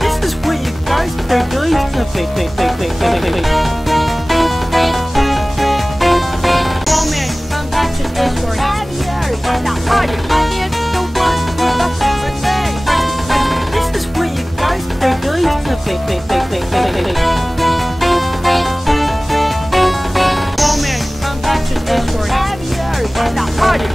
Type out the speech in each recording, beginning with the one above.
This is what you guys are doing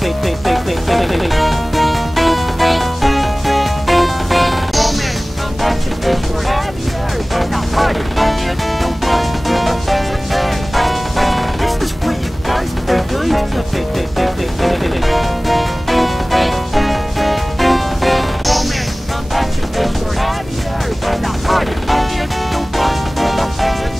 think, think, think, think, think, think, think.